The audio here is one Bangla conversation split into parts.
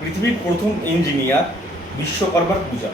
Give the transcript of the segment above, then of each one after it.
পৃথিবীর প্রথম ইঞ্জিনিয়ার বিশ্বকর্মার পূজা।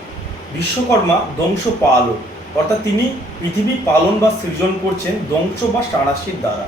বিশ্বকর্মা দংশ পালক, অর্থাৎ তিনি পৃথিবী পালন বা সৃজন করছেন দংশ বা সাঁড়াশির দ্বারা।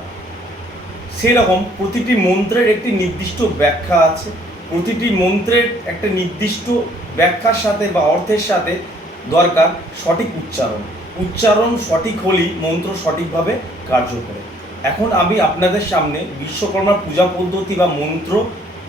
সেরকম প্রতিটি মন্ত্রের একটি নির্দিষ্ট ব্যাখ্যা আছে। প্রতিটি মন্ত্রের একটা নির্দিষ্ট ব্যাখ্যার সাথে বা অর্থের সাথে দরকার সঠিক উচ্চারণ। উচ্চারণ সঠিক হলেই মন্ত্র সঠিকভাবে কার্য করে। এখন আমি আপনাদের সামনে বিশ্বকর্মার পূজা পদ্ধতি বা মন্ত্র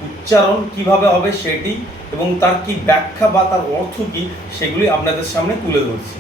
উচ্চারণ কীভাবে হবে সেটি এবং তার কি ব্যাখ্যা বা তার অর্থ কি, সেগুলি আপনাদের সামনে তুলে ধরছি।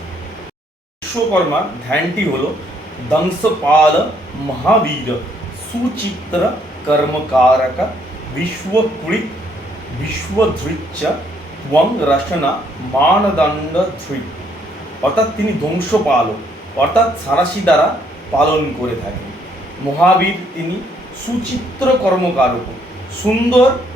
বিশ্বকর্মা ধ্যানটি হলো, দংশপাল মহাবীর সুচিত্র কর্মকারক বিশ্বকৃত বিশ্বধৃচ্চ ত্বং রচনা মানদণ্ড ধৃত অর্থাৎ তিনি ধ্বংসপালক অর্থাৎ সারাশি দ্বারা পালন করে থাকেন। মহাবীর তিনি সুচিত্র কর্মকারক। সুন্দর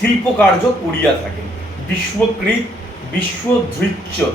শিল্পকার্য করিয়া থাকেন। বিশ্বকৃত, বিশ্বধৃচ্য।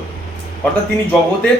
অর্থাৎ তিনি জগতের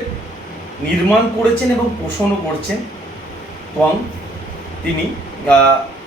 নির্মাণ করেছেন এবং পোষণও করছেন। এবং তিনি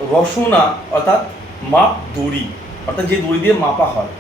রসনা, অর্থাৎ মাপ দড়ি, অর্থাৎ যে দড়ি দিয়ে মাপা হয়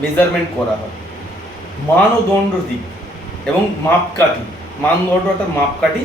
মেজারমেন্ট করা হয়। মান ও দণ্ড দিক এবং মাপকাঠি। মানদণ্ড অর্থাৎ মাপকাঠি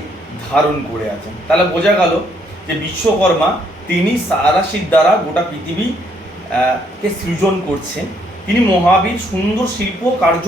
ধারণ করে আছেন। তাহলে বোঝা গেল যে বিশ্বকর্মা তিনি সারাশির দ্বারা গোটা পৃথিবী কে সৃজন করছেন। তিনি মহাবীর সুন্দর শিল্প কার্য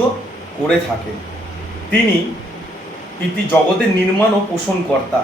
করে থাকেন। তিনি পৃথি জগতের নির্মাণ ও পোষণকর্তা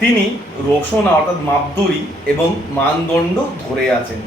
তিনি রসনা অর্থাৎ মাপদড়ি এবং মানদণ্ড ধরে আছেন।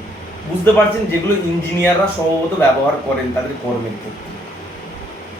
বুঝতে পারছেন যেগুলো ইঞ্জিনিয়াররা সম্ভবত ব্যবহার করেন তাদের কর্মের ক্ষেত্রে।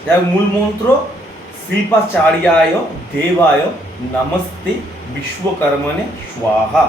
যাই মূল মন্ত্র শিল্পাচার্যায় দেবায় নমস্তে বিশ্বকর্মণে স্বাহা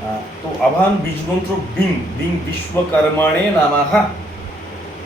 আহ, তো আহ্বান বীজ মন্ত্র বিং বিং বিশ্বকর্মণে নমঃ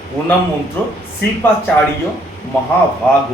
প্রণাম মন্ত্র শিল্পাচার্য মহাভাগ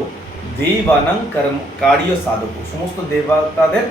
দেবানাং কর্ম কার্য সাধক সমস্ত দেবতাদের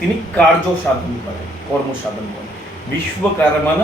তিনি কার্য সাধন করেন কর্ম সাধন করেন বিশ্বকর্মণ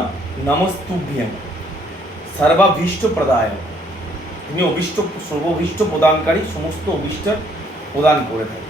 নমস্তুভ্যম সর্বাভীষ্ট প্রদায়ক তিনি অভিষ্ট সর্বভীষ্ট প্রদানকারী সমস্ত অভিষ্টার প্রদান করে থাকেন।